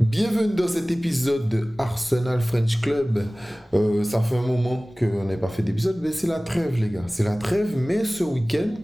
Bienvenue dans cet épisode de Arsenal French Club. Euh, ça fait un moment qu'on n'a pas fait d'épisode, mais c'est la trêve, les gars. C'est la trêve, mais ce week-end,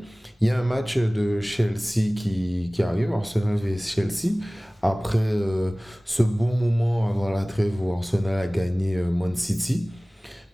il y a un match de Chelsea qui, qui arrive, Arsenal vs Chelsea. Après euh, ce bon moment avant la trêve où Arsenal a gagné euh, Man City.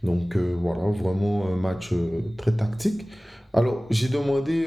Donc voilà, vraiment un match très tactique. Alors, j'ai demandé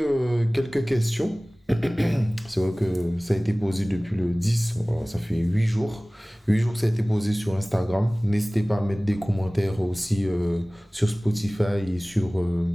quelques questions c'est vrai que ça a été posé depuis le 10, ça fait 8 jours. 8 jours que ça a été posé sur Instagram. N'hésitez pas à mettre des commentaires aussi euh, sur Spotify et sur, euh,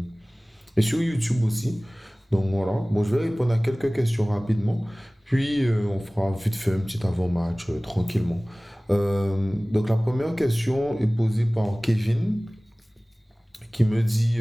et sur YouTube aussi. Donc voilà, bon, je vais répondre à quelques questions rapidement. Puis euh, on fera vite fait un petit avant-match tranquillement. donc la première question est posée par Kevin qui me dit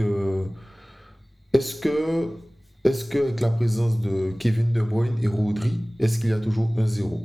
est-ce que est-ce qu'avec la présence de Kevin De Bruyne et Rodri, est-ce qu'il y a toujours un 0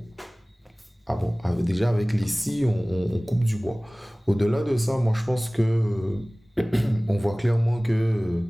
Ah bon, déjà avec les six, on, coupe du bois. Au-delà de ça, moi je pense que euh, on voit clairement que,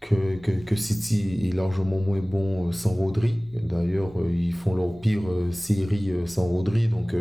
que, City est largement moins bon euh, sans Rodri. D'ailleurs, euh, ils font leur pire série sans Rodri. Donc,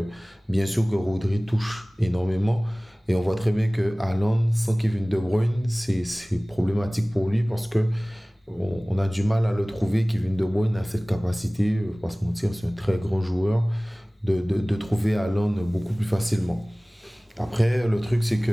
bien sûr que Rodri touche énormément. Et on voit très bien que sans Kevin De Bruyne, c'est problématique pour lui parce que on, a du mal à le trouver. Kevin De Bruyne a cette capacité, euh, pas se mentir, c'est un très grand joueur, de, de, de trouver Alan beaucoup plus facilement. Après, le truc, c'est que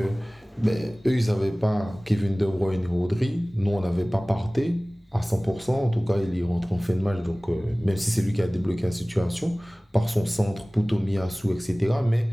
ben, eux, ils n'avaient pas Kevin De Bruyne et Rodri. Nous, on n'avait pas parté à 100%. En tout cas, il y rentre en fin de match, donc euh, même si c'est lui qui a débloqué la situation, par son centre, Putomiyasu, etc. Mais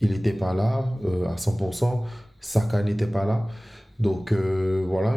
il n'était pas là euh, à 100%. Saka n'était pas là. Donc euh, voilà,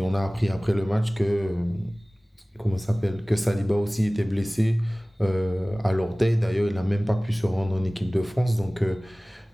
on a appris après le match que, comment s'appelle, que Saliba aussi était blessé euh, à l'orteil. D'ailleurs, il n'a même pas pu se rendre en équipe de France. Donc, euh,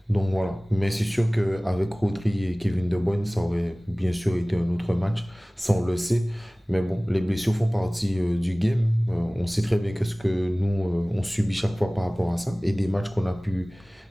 donc voilà. Mais c'est sûr qu'avec Rodri et Kevin De Bruyne, ça aurait bien sûr été un autre match, on le sait. Mais bon, les blessures font partie du game. on sait très bien ce que nous, on subit chaque fois par rapport à ça. Et des matchs qu'on a pu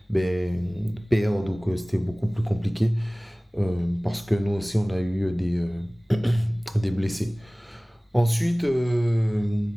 ben, perdre que c'était beaucoup plus compliqué. Euh, parce que nous aussi, on a eu des, euh, des blessés. Ensuite, euh,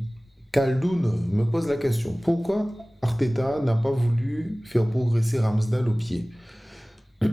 Kaldoun me pose la question pourquoi Arteta n'a pas voulu faire progresser Ramsdale au pied?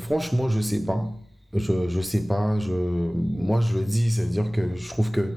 Franchement, je sais pas. Je, je sais pas. Je, moi, je le dis, c'est-à-dire que je trouve que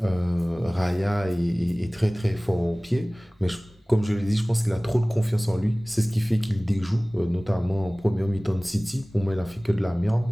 Raya est, est, très très fort au pied, mais je comme je l'ai dit, je pense qu'il a trop de confiance en lui. C'est ce qui fait qu'il déjoue, euh, notamment en première mi-temps de City. Pour moi, il a fait que de la merde.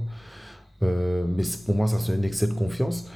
Euh, mais pour moi, ça c'est un excès de confiance.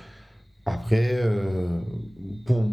Après, euh, pour,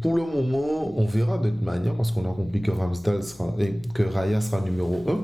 pour le moment, on verra de toute manière, parce qu'on a compris que Ramsdale sera, que Raya sera numéro 1.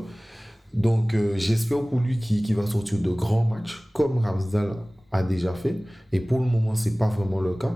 Donc, j'espère pour lui qu'il va sortir de grands matchs, comme Ramsdale a déjà fait. Et pour le moment, c'est pas vraiment le cas.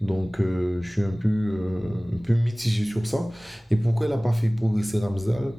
Donc, euh, je suis un peu, euh, un peu mitigé sur ça. Et pourquoi il n'a pas fait progresser Ramsdale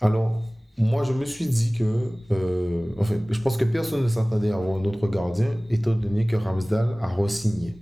Alors, moi, je me suis dit que. Euh, enfin, je pense que personne ne s'attendait à avoir un autre gardien, étant donné que Ramsdale a re-signé.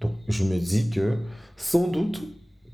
Donc, je me dis que, sans doute,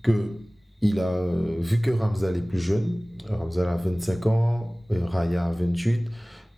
que il a vu que Ramsdale est plus jeune. Ramsdale a 25 ans, Raya a 28.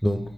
Donc,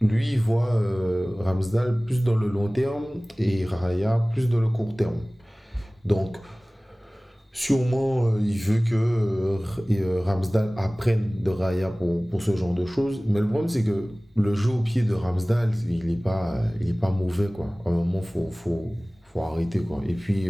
lui, il voit euh, Ramsdale plus dans le long terme et Raya plus dans le court terme. Donc, sûrement, euh, il veut que euh, Ramsdale apprenne de Raya pour, pour, ce genre de choses. Mais le problème, c'est que le jeu au pied de Ramsdale, il n'est pas, il pas mauvais. Quoi. À un moment, il faut, faut, faut, arrêter. Quoi. Et puis,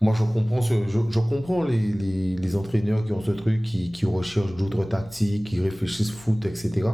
moi, je comprends, je, je comprends les, les, les, entraîneurs qui ont ce truc, qui, qui recherchent d'autres tactiques, qui réfléchissent foot, etc.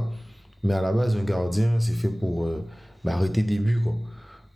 Mais à la base, un gardien, c'est fait pour euh, bah, arrêter des buts. Quoi.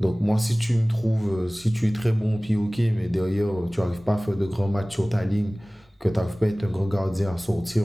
Donc moi, si tu me trouves, euh, si tu es très bon au pied, ok, mais derrière, tu n'arrives pas à faire de grands matchs sur ta ligne, que tu n'arrives pas à être un grand gardien à sortir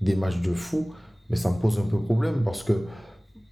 des matchs de fou, mais ça me pose un peu problème parce que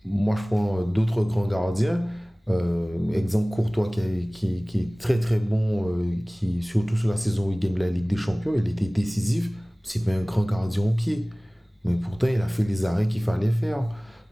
moi, je prends d'autres grands gardiens. Euh, exemple Courtois qui, qui, qui, est très très bon, qui surtout sur la saison où il gagne la Ligue des Champions, il était décisif. C'est pas un grand gardien au pied. Mais pourtant, il a fait les arrêts qu'il fallait faire.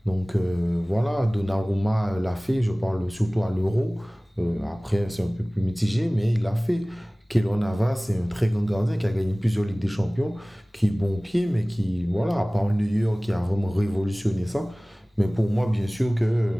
Donc euh, voilà, Donnarumma l'a fait, je parle surtout à l'euro. Euh, après, c'est un peu plus mitigé, mais il l'a fait. Keylor Navas, c'est un très grand gardien qui a gagné plusieurs Ligues des Champions, qui est bon pied, mais qui, voilà, à part Neuer qui a vraiment révolutionné ça. Mais pour moi, bien sûr que,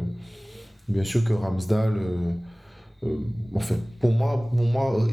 bien sûr que Ramsdale, enfin, pour moi, pour moi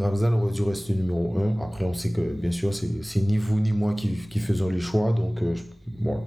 Ramzan aurait dû rester numéro 1. Après, on sait que, bien sûr, c'est ni vous ni moi qui, qui faisons les choix. Donc, voilà.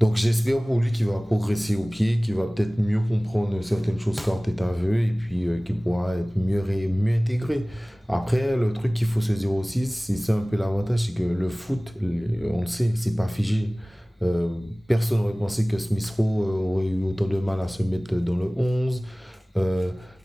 Donc j'espère pour lui qu'il va progresser au pied, qu'il va peut-être mieux comprendre certaines choses qu'Arteta veut et puis euh, qu'il pourra être mieux, mieux intégré. Après, le truc qu'il faut se dire aussi, c'est un peu l'avantage, c'est que le foot, on le sait, c'est pas figé. Euh, personne n'aurait pensé que Smith Rowe euh, aurait eu autant de mal à se mettre dans le 11.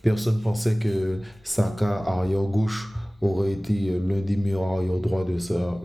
Personne pensait que Saka, arrière gauche, aurait été l'un des meilleurs arrière droits de sa,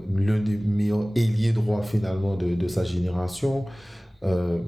ailiers droits finalement de, de sa génération. Euh,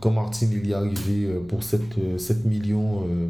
quand Martin il est arrivé euh, pour 7, 7 euh, millions, euh,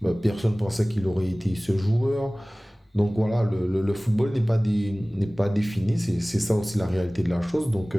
bah, personne pensait qu'il aurait été ce joueur. Donc voilà, le, le, football n'est pas, pas défini, c'est, c'est ça aussi la réalité de la chose. Donc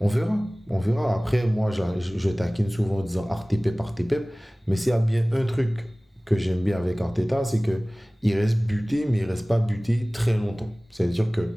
on verra, on verra. Après, moi, je, taquine souvent en disant Artepep, Artepep, mais s'il y a bien un truc que j'aime bien avec Arteta, c'est que il reste buté, mais il reste pas buté très longtemps. C'est-à-dire que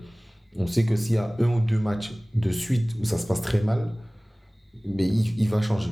on sait que s'il y a un ou deux matchs de suite où ça se passe très mal, mais il, il va changer.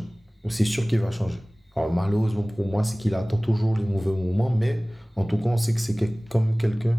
C'est sûr qu'il va changer. Alors malheureusement pour moi, c'est qu'il attend toujours les mauvais moments, mais en tout cas, on sait que c'est comme quelqu'un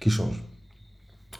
qui change.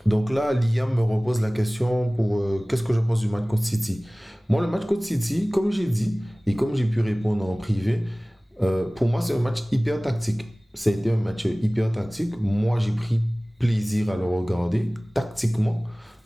Donc là, Liam me repose la question pour euh, qu'est-ce que je pense du match contre City? Moi, le match contre City, comme j'ai dit, et comme j'ai pu répondre en privé, euh, pour moi, c'est un match hyper tactique. Ça a été un match hyper tactique. Moi, j'ai pris plaisir à le regarder tactiquement.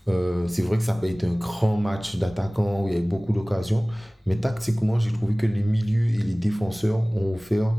Euh, c'est vrai que ça n'a pas été un grand match d'attaquants où il y a eu beaucoup d'occasions, mais tactiquement, j'ai trouvé que les milieux et les défenseurs ont offert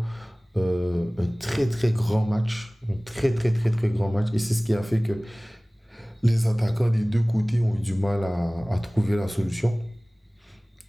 un très très grand match, un très très très très grand match, et c'est ce qui a fait que les attaquants des deux côtés ont eu du mal à, trouver la solution.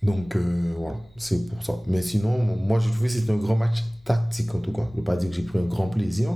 Donc euh, voilà, c'est pour ça. Mais sinon, moi je trouvé que c'était un grand match tactique en tout cas. Je ne veux pas dire que j'ai pris un grand plaisir,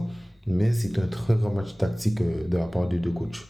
mais c'est un très grand match tactique euh, de la part des deux coachs.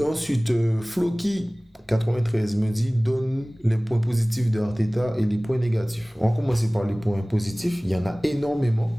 Ensuite, euh, Floki 93 me dit donne les points positifs de Arteta et les points négatifs. On va commencer par les points positifs. Il y en a énormément,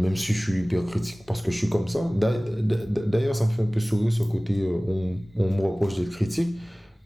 même si je suis hyper critique parce que je suis comme ça. D'ailleurs, ça me fait un peu sourire ce côté on, on me reproche d'être critique.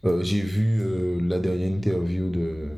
Euh, j'ai vu euh, la dernière interview de,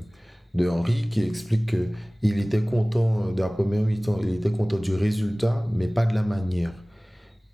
de Henry qui explique qu'il était content euh, de la première mi-temps, il était content du résultat, mais pas de la manière.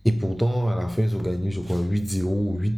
Et pourtant, à la fin, ils ont gagné, je crois, 8-0 ou 8-1.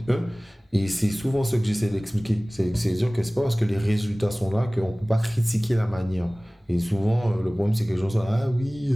Et c'est souvent ce que j'essaie d'expliquer. C'est-à-dire que c'est pas parce que les résultats sont là qu'on ne peut pas critiquer la manière. Et souvent, le problème, c'est que les gens sont Ah oui,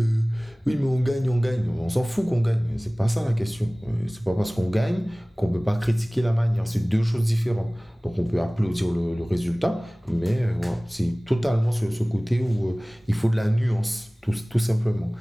oui, mais on gagne, on gagne. On s'en fout qu'on gagne. C'est pas ça la question. C'est pas parce qu'on gagne qu'on peut pas critiquer la manière. C'est deux choses différentes. Donc on peut applaudir le, le résultat, mais euh, voilà, c'est totalement sur ce côté où euh, il faut de la nuance, tout, tout simplement.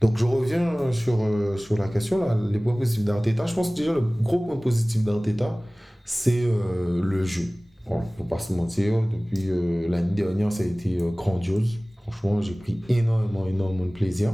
Donc je reviens sur, euh, sur la question, là, les points positifs d'Arteta. Je pense que déjà le gros point positif d'Arteta, c'est le jeu. Ne faut pas se mentir, depuis l'année dernière, ça a été grandiose. Franchement, j'ai pris énormément, énormément de plaisir.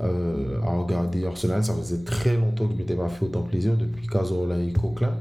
à regarder Arsenal. Ça faisait très longtemps que je ne m'étais pas fait autant plaisir depuis Cazorla et Coquelin.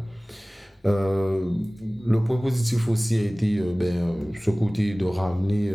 Euh, le point positif aussi a été euh, ben, euh, ce côté de ramener,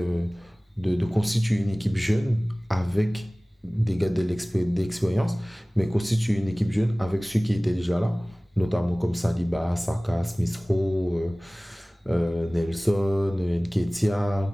de, constituer une équipe jeune avec des gars de l'expérience, mais constituer une équipe jeune avec ceux qui étaient déjà là, notamment comme Saliba, Saka, Smith Nelson, Nketia.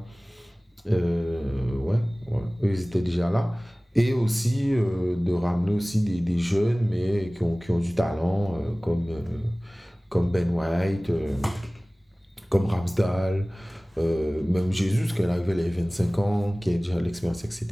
Ouais, ouais, eux ils étaient déjà là et aussi de ramener aussi des, des, jeunes mais qui ont, qui ont du talent comme comme Ben White, euh, comme Ramsdale, euh, même Jésus, qui est arrivé à 25 ans, qui a déjà l'expérience, etc.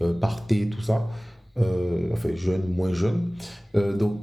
Euh, Partey, tout ça. enfin, jeune, moins jeune. donc,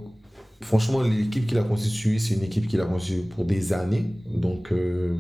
franchement, l'équipe qu'il a constituée, c'est une équipe qu'il a constituée pour des années. Donc,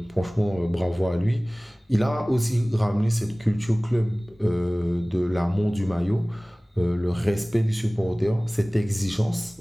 franchement, bravo à lui. Il a aussi ramené cette culture club de l'amour du maillot, le respect du supporter, cette exigence.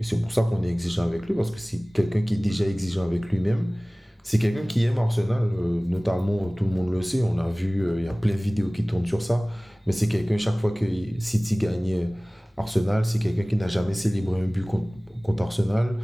Et c'est pour ça qu'on est exigeant avec lui, parce que c'est quelqu'un qui est déjà exigeant avec lui-même. C'est quelqu'un qui aime Arsenal, euh, notamment, tout le monde le sait, on a vu, euh, il y a plein de vidéos qui tournent sur ça, mais c'est quelqu'un, chaque fois que City gagnait Arsenal, c'est quelqu'un qui n'a jamais célébré un but contre, Arsenal.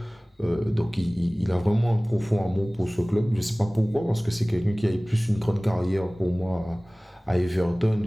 Euh, donc il, il, a vraiment un profond amour pour ce club. Je ne sais pas pourquoi, parce que c'est quelqu'un qui a eu plus une grande carrière pour moi à, Everton.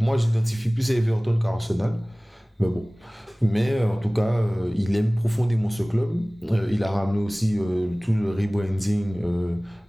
moi, j'identifie plus à Everton qu'à Arsenal. Mais bon. Mais euh, en tout cas, euh, il aime profondément ce club. Euh, il a ramené aussi tout le rebranding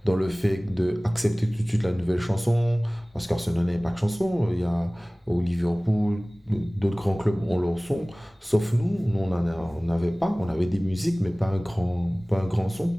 dans le fait d'accepter tout de suite la nouvelle chanson. Parce qu'Arsenal n'avait pas de chanson. Il y a au Liverpool, d'autres grands clubs ont leur son. Sauf nous, nous on n'avait pas. On avait des musiques, mais pas un grand, pas un grand son.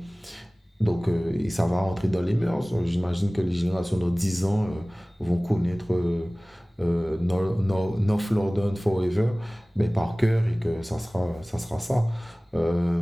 Donc, et ça va rentrer dans les mœurs. J'imagine que les générations dans 10 ans vont connaître euh, North London Forever, mais par cœur et que ça sera ça. Sera ça. Euh,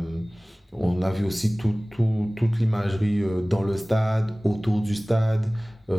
on a vu aussi tout, tout, toute l'imagerie euh, dans le stade, autour du stade,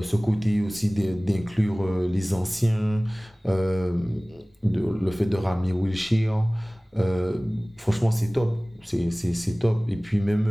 ce côté aussi d'inclure les anciens, le fait de ramener Wilshire. franchement, c'est top. C'est top. Et puis même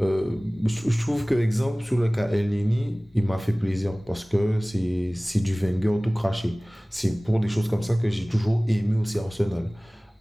euh, je, trouve que, exemple, sur le cas El Nini, il m'a fait plaisir parce que c'est du Wenger tout craché. C'est pour des choses comme ça que j'ai toujours aimé aussi Arsenal.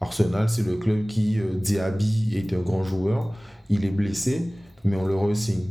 Arsenal, c'est le club qui, euh, Diaby est un grand joueur, il est blessé, mais on le re-signe.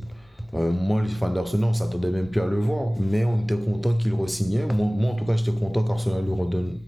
Euh, moi, les fans d'Arsenal, on s'attendait même plus à le voir, mais on était content qu'il re-signait. Moi, moi, en tout cas, j'étais content qu'Arsenal lui redonne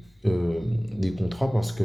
des contrats parce que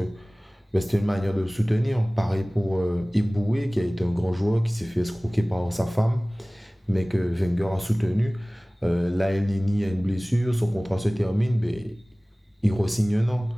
c'était une manière de soutenir. Pareil pour euh, Eboué, qui a été un grand joueur, qui s'est fait escroquer par sa femme, mais que Wenger a soutenu. Euh, là, a une blessure, son contrat se termine, mais il re-signe un an.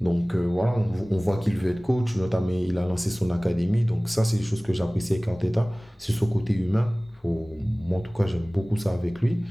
Donc euh, voilà, on, voit qu'il veut être coach, notamment il a lancé son académie. Donc ça, c'est des choses que j'apprécie avec Arteta. C'est son côté humain. moi, en tout cas, j'aime beaucoup ça avec lui.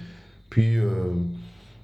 Puis,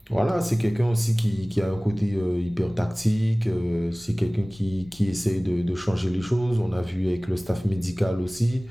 voilà, c'est quelqu'un aussi qui, qui, a un côté euh, hyper tactique, euh, c'est quelqu'un qui, qui essaye de, de, changer les choses. On a vu avec le staff médical aussi.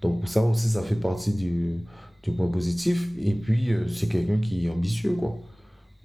Donc ça aussi, ça fait partie du, du point positif. Et puis, euh, c'est quelqu'un qui est ambitieux, quoi.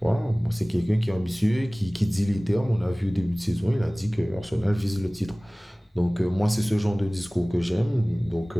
Voilà, c'est quelqu'un qui est ambitieux, qui, qui dit les termes. On a vu au début de saison, il a dit que Arsenal vise le titre. Donc moi, c'est ce genre de discours que j'aime. Donc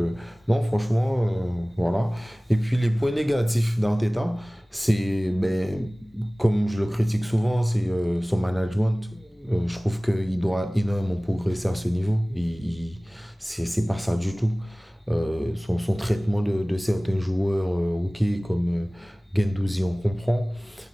non, franchement, voilà. Et puis les points négatifs d'Arteta, c'est, ben, comme je le critique souvent, c'est euh, son management. Euh, je trouve qu'il doit énormément progresser à ce niveau. C'est pas ça du tout. Euh, son, son, traitement de, de, certains joueurs, ok, comme Gendouzi, on comprend.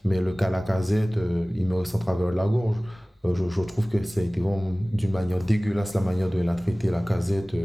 Mais le cas Lacazette, il me reste en travers la gorge. Je, je, trouve que ça a été vraiment d'une manière dégueulasse la manière de la traiter la casette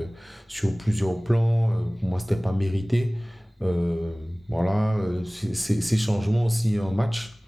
sur plusieurs plans. pour moi, c'était pas mérité. Euh, voilà, euh, ces changements aussi en match.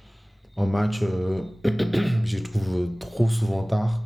En match, euh, je trouve trop souvent tard.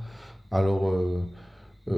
Alors,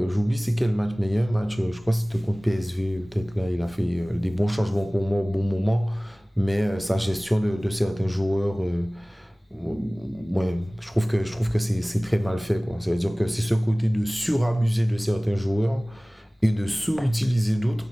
j'oublie c'est quel match, mais il y a un match, je crois que c'était contre PSV, peut-être là, il a fait des bons changements pour moi au bon moment, mais sa gestion de certains joueurs, ouais, je trouve que, je trouve que c'est très mal fait. Quoi. Ça veut dire que c'est ce côté de surabuser de certains joueurs et de sous-utiliser d'autres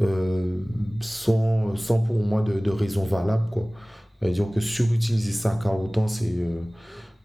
euh, sans, sans, pour moi de, de raison valable. Quoi. dire que surutiliser ça car autant, c'est, euh,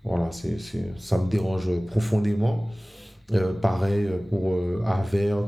voilà, c'est, ça me dérange profondément. Euh, pareil pour Avert,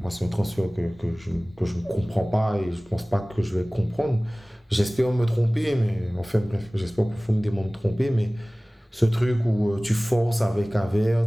moi c'est un transfert que, que, je, ne comprends pas et je pense pas que je vais comprendre. J'espère me tromper, mais enfin bref, j'espère profondément me tromper, mais ce truc où tu forces avec Avert,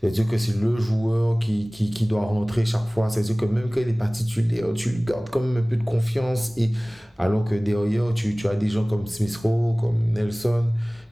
c'est-à-dire que c'est le joueur qui, qui, qui, doit rentrer chaque fois. C'est-à-dire que même quand il n'est pas titulaire, tu lui gardes quand même un peu de confiance. Et, alors que derrière, tu, tu as des gens comme Smith Rowe, comme Nelson,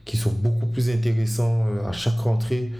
qui sont beaucoup plus intéressants euh, à chaque rentrée.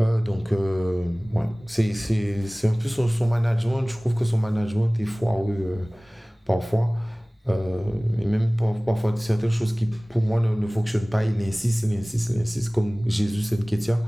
Euh, donc, euh, ouais, c'est un peu son, son, management. Je trouve que son management est foireux parfois. Et même parfois, certaines choses qui, pour moi, ne, ne fonctionnent pas, il insiste, il insiste, il insiste, comme Jésus Senketia.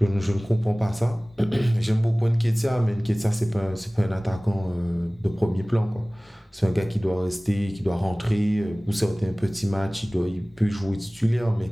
Je, je, ne comprends pas ça. J'aime beaucoup Nketia, mais Nketia, ce n'est pas, pas un attaquant euh, de premier plan. C'est un gars qui doit rester, qui doit rentrer. Euh, pour certains petits matchs, il, doit, il peut jouer titulaire, mais il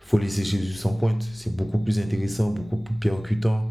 faut laisser Jésus sans pointe. C'est beaucoup plus intéressant, beaucoup plus percutant.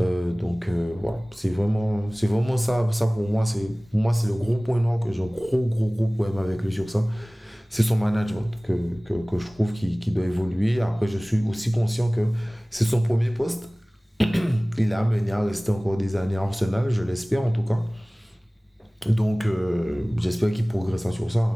Euh, donc voilà, c'est vraiment, c'est vraiment ça, ça pour moi. Pour moi, c'est le gros point noir que j'ai un gros, gros, gros problème avec lui sur ça c'est son management que, que, que je trouve qui, qui, doit évoluer. Après, je suis aussi conscient que c'est son premier poste. Il a amené à rester encore des années à Arsenal, je l'espère en tout cas. Donc, euh, j'espère qu'il progressera sur ça.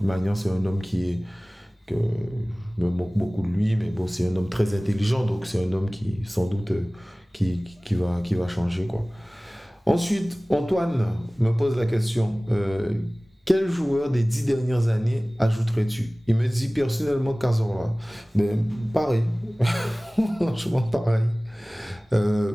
De manière, c'est un homme qui est. que je me moque beaucoup de lui, mais bon, c'est un homme très intelligent, donc c'est un homme qui, sans doute, qui, qui, va, qui va changer. Quoi. Ensuite, Antoine me pose la question. Euh, quel joueur des dix dernières années ajouterais-tu? Il me dit personnellement Cazorla. Ben, pareil. Franchement, pareil. Euh,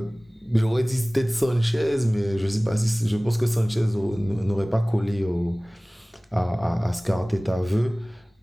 J'aurais dit peut-être Sanchez, mais je sais pas si. Je pense que Sanchez n'aurait pas collé au, à, à, ce qu'Arteta veut.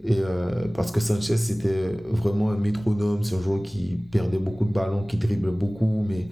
Et euh, parce que Sanchez, c'était vraiment un métronome. C'est un joueur qui perdait beaucoup de ballons, qui dribble beaucoup, mais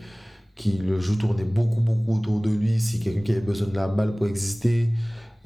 qui le jeu tournait beaucoup, beaucoup autour de lui. C'est quelqu'un qui avait besoin de la balle pour exister.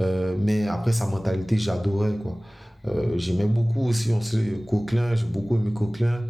Euh, mais après, sa mentalité, j'adorais. quoi. Euh, J'aimais beaucoup aussi, on sait, Coquelin, j'ai beaucoup aimé Coquelin.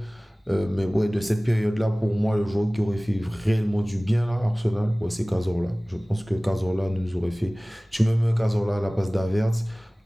Mais ouais, de cette période-là, pour moi, le joueur qui aurait fait réellement du bien là, Arsenal, ouais, c'est Cazorla. Je pense que Cazorla nous aurait fait. Tu me mets Cazorla à la place d'Averts,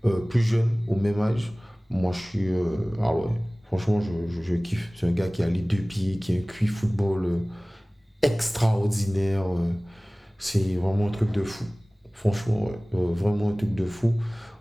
euh, plus jeune, au même âge. Moi, je suis. Euh, ah ouais, franchement, je, je, kiffe. C'est un gars qui a les deux pieds, qui a un QI football extraordinaire. c'est vraiment un truc de fou. Franchement, vraiment un truc de fou.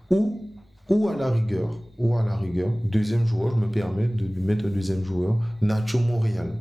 Ou ou à la rigueur, ou à la rigueur, deuxième joueur, je me permets de lui mettre un deuxième joueur, Nacho Montréal,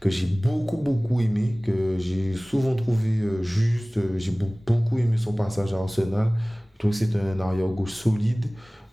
que j'ai beaucoup, beaucoup aimé, que j'ai souvent trouvé euh, juste, euh, j'ai beaucoup aimé son passage à Arsenal, je trouve que c'est un arrière-gauche solide,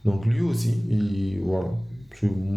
donc lui aussi, et voilà,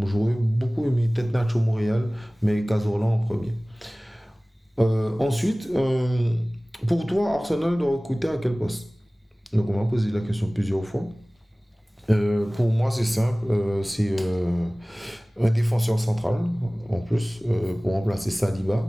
j'aurais beaucoup aimé peut-être Nacho Montréal, mais Cazorla en premier. Euh, ensuite, pour toi, Arsenal doit recruter à quel poste? Donc on m'a posé la question plusieurs fois. Euh, pour moi, c'est simple. Euh, c'est euh, un défenseur central, en plus, pour remplacer Saliba,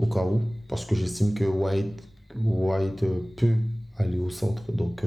au cas où, parce que j'estime que White, White peut aller au centre. Donc,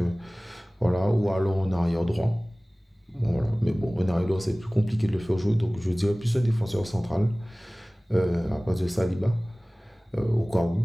voilà, ou alors en arrière droit. Voilà. Mais bon, c'est plus compliqué de le faire jouer. Donc, je dirais plus un défenseur central, à partir de Saliba, au cas où.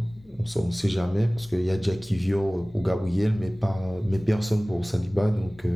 On ne sait jamais, parce qu'il y a Jackie Vio ou Gabriel, mais, pas, mais personne pour Saliba. Donc,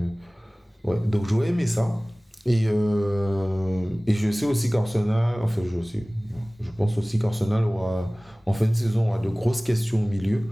Ouais, donc j'aurais aimé ça. Et, euh, et je sais aussi qu'Arsenal, enfin je sais, je pense aussi qu'Arsenal aura, en fin de saison, aura de grosses questions au milieu.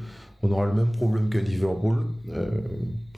On aura le même problème que Liverpool. Euh,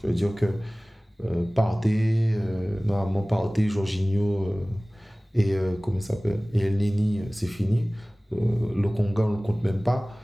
ça veut dire que euh, Partey, euh, normalement Partey, Jorginho et comment s'appelle Et El c'est fini. le Conga, on ne compte même pas.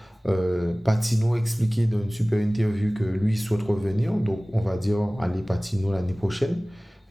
Patino a expliqué dans une super interview que lui souhaite revenir. Donc on va dire, allez Patino l'année prochaine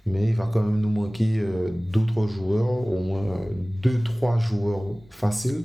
mais il va quand même nous manquer euh, d'autres joueurs, au moins euh, deux, trois joueurs faciles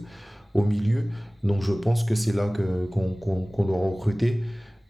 au milieu. Donc je pense que c'est là qu'on doit recruter.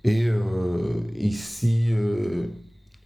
Et euh, ici,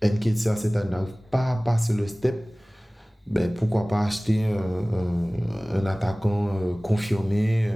euh, cette année pas à passer le step, ben, pourquoi pas acheter un, attaquant confirmé,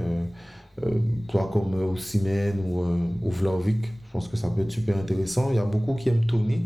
toi comme Osimhen ou, ou Vlaovic. Je pense que ça peut être super intéressant. Il y a beaucoup qui aiment Tony.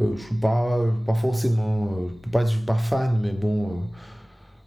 Euh, je suis pas, pas forcément, euh, je pas suis pas fan, mais bon, euh,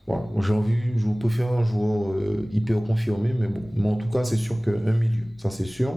voilà, j'ai envie, je préfère un joueur hyper confirmé, mais bon, mais en tout cas, c'est sûr qu'un milieu, ça c'est sûr.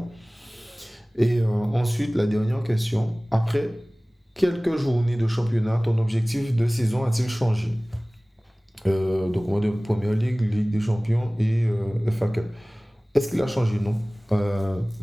Et ensuite, la dernière question, après quelques journées de championnat, ton objectif de saison a-t-il changé? Donc, on va dire Première Ligue, Ligue des Champions et FA Cup. Est-ce qu'il a changé? Non.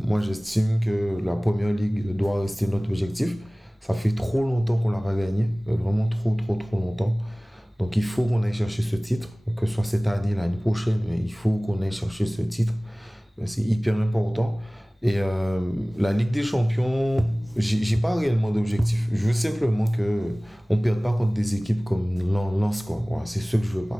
moi, j'estime que la Première Ligue doit rester notre objectif. Ça fait trop longtemps qu'on l'a pas gagné, euh, vraiment trop, trop, trop longtemps. Donc il faut qu'on aille chercher ce titre, que ce soit cette année, l'année prochaine, il faut qu'on aille chercher ce titre. Euh, c'est hyper important. Et euh, la Ligue des Champions, j'ai pas réellement d'objectif. Je veux simplement que on perde pas contre des équipes comme Lens. C'est ce que je veux pas.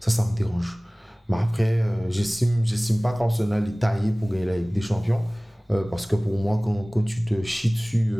Ça, ça me dérange. Mais après, j'estime, j'estime pas qu'Arsenal est taillé pour gagner la Ligue des Champions. parce que pour moi, quand, quand tu te chies dessus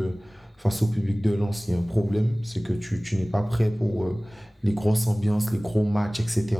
face au public de Lens, il y a un problème, c'est que tu, tu n'es pas prêt pour euh, les grosses ambiances, les gros matchs, etc.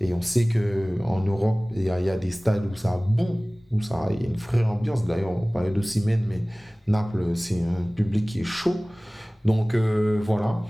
Et on sait qu'en Europe, il y, y, a, des stades où ça boum, ça, il y a une vraie ambiance. D'ailleurs, on parlait de Simène, mais Naples, c'est un public qui est chaud. Donc euh, voilà.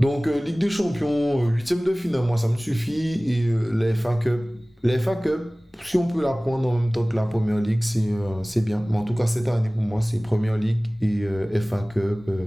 Donc euh, Ligue des Champions, huitième de finale, moi ça me suffit. Et la FA Cup, la FA Cup, si on peut la prendre en même temps que la Première Ligue, euh, c'est bien. Mais en tout cas, cette année, pour moi, c'est Première Ligue et euh, FA Cup. Euh,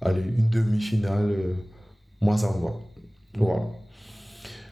allez, une demi-finale, moi, ça me va. Voilà.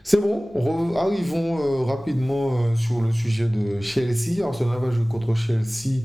C'est bon, arrivons rapidement sur le sujet de Chelsea. Arsenal va jouer contre Chelsea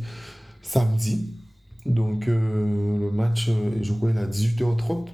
samedi. Donc, le match, est à 18h30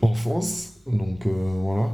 en France. Donc, voilà.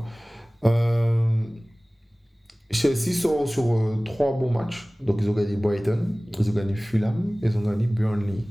Chelsea sort sur euh, trois bons matchs. Donc, ils ont gagné Brighton, ils ont gagné Fulham, ils ont gagné Burnley.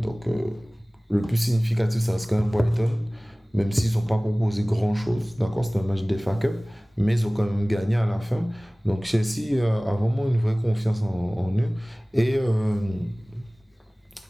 donc, le plus significatif, ça reste quand même Brighton, même s'ils n'ont pas proposé grand-chose. D'accord, c'est un match des Cup, mais ils ont quand même gagné à la fin. Donc Chelsea a vraiment une vraie confiance en, eux. Et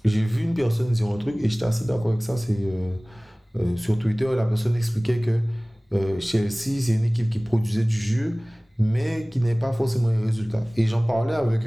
j'ai vu une personne dire un truc, et j'étais assez d'accord avec ça, c'est sur Twitter, la personne expliquait que Chelsea, c'est une équipe qui produisait du jeu, mais qui n'est pas forcément les résultats. Et j'en parlais avec,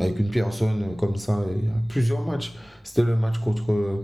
avec une personne comme ça il plusieurs matchs. C'était le match contre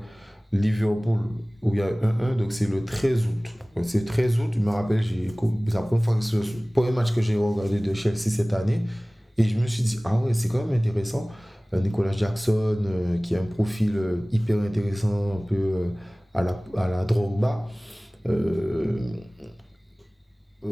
Liverpool où il y a 1-1, donc c'est le 13 août. C'est 13 août, je me rappelle, c'est la première fois que le premier match que j'ai regardé de Chelsea cette année. Et je me suis dit, ah ouais, c'est quand même intéressant. Euh, Nicolas Jackson, euh, qui a un profil euh, hyper intéressant, un peu à la, à la Drogba.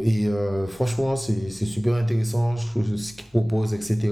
Et franchement, c'est super intéressant ce qu'il propose, etc.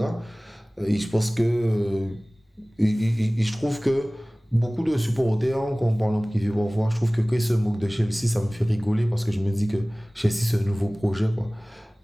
Et je pense que. Et, je trouve que beaucoup de supporters, quand on parle en privé voir, je trouve que quand ils se moquent de Chelsea, ça me fait rigoler parce que je me dis que Chelsea, c'est un nouveau projet. Quoi.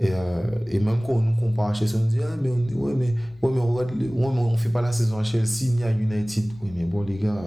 Et, euh, et, même quand on nous compare à Chelsea, on dit Ah, mais on, ouais, mais, ouais, mais, regarde, mais on fait pas la saison à Chelsea ni à United. Oui, mais bon, les gars,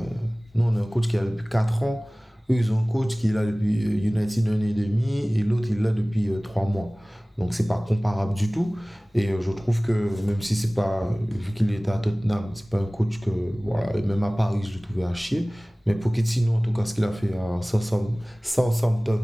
nous, on a un coach qui a depuis 4 ans ils ont un coach qui est là depuis euh, United un an et demi et l'autre il est là depuis euh, trois mois. Donc c'est pas comparable du tout. Et euh, je trouve que même si c'est pas, vu qu'il était à Tottenham, c'est pas un coach que, voilà, même à Paris je le trouvais à chier. Mais Pochettino, en tout cas, ce qu'il a fait à Southampton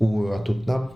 ou à Tottenham,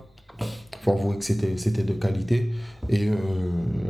faut avouer que c'était de qualité. Et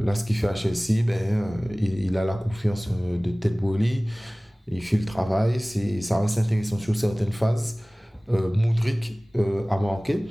là, ce qu'il fait à Chelsea, ben, il, a la confiance de Ted Bolly il fait le travail, ça reste intéressant sur certaines phases. Euh, Moudric euh, a manqué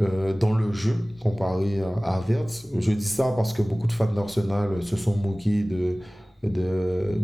euh, dans le jeu comparé à Havertz. Je dis ça parce que beaucoup de fans d'Arsenal se sont moqués de, de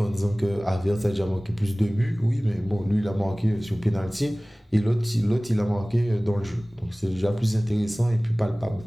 en disant que Havertz a déjà manqué plus de buts. Oui, mais bon, lui, il a manqué sur penalty et l'autre, il a manqué dans le jeu. Donc c'est déjà plus intéressant et plus palpable.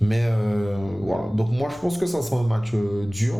Mais voilà, donc moi je pense que ça sera un match dur.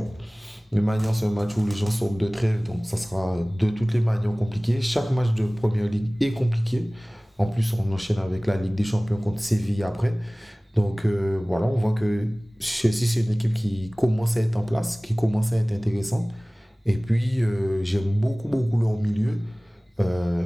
De manière, c'est un match où les gens sortent de trêve, donc ça sera de toutes les manières compliqué. Chaque match de Première Ligue est compliqué. En plus, on enchaîne avec la Ligue des Champions contre Séville après. Donc euh, voilà, on voit que Chelsea, c'est une équipe qui commence à être en place, qui commence à être intéressante. Et puis, euh, j'aime beaucoup, beaucoup leur milieu. Euh,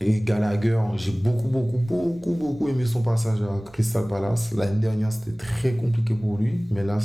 et Gallagher, j'ai beaucoup, beaucoup, beaucoup, beaucoup aimé son passage à Crystal Palace. L'année dernière, c'était très compliqué pour lui, mais là,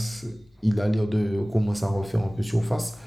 il a l'air de commencer à refaire un peu surface.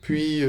Puis,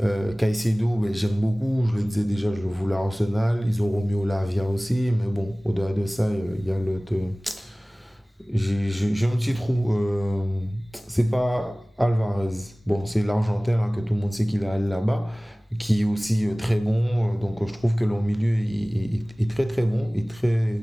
euh, euh, Caicedo, ben, j'aime beaucoup, je le disais déjà, je le voulais à Arsenal. Ils ont Romeo Lavia aussi, mais bon, au-delà de ça, il y a le. J'ai un petit trou. Euh, c'est pas Alvarez. Bon, c'est l'Argentin que tout le monde sait qu'il est allé là-bas qui est aussi euh, très bon. Euh, donc je trouve que leur milieu est, très très bon et très,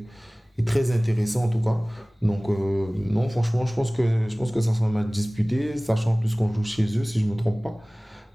est très intéressant en tout cas. Donc euh, non, franchement, je pense, que, je pense que ça sera un match disputé, sachant plus qu'on joue chez eux, si je ne me trompe pas.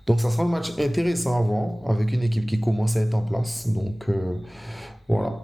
Donc ça sera un match intéressant voir, avec une équipe qui commence à être en place. Donc voilà.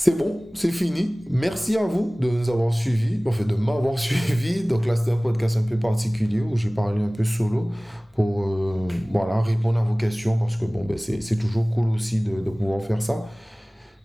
C'est bon, c'est fini. Merci à vous de nous avoir suivis, enfin de m'avoir suivi. Donc là, c'est un podcast un peu particulier où j'ai parlé un peu solo pour euh, voilà, répondre à vos questions parce que bon, ben, c'est toujours cool aussi de pouvoir faire ça.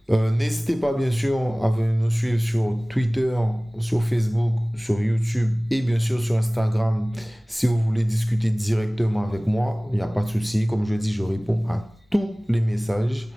Euh, n'hésitez pas bien sûr à venir nous suivre sur Twitter, sur Facebook, sur YouTube et bien sûr sur Instagram si vous voulez discuter directement avec moi. Il n'y a pas de souci. Comme je dis, je réponds à tous les messages.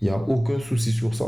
Il n'y a aucun souci sur ça.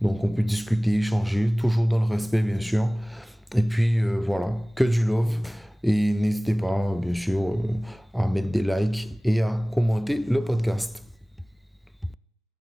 Donc on peut discuter, échanger, toujours dans le respect bien sûr. Et puis euh, voilà, que du love. Et n'hésitez pas bien sûr euh, à mettre des likes et à commenter le podcast.